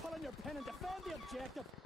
Pull on your pin and defend the objective.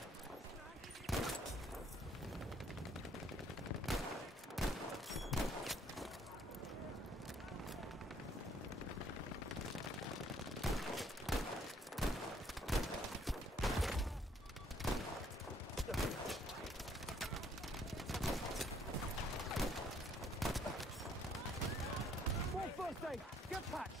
Get patched!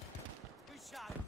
Good shot.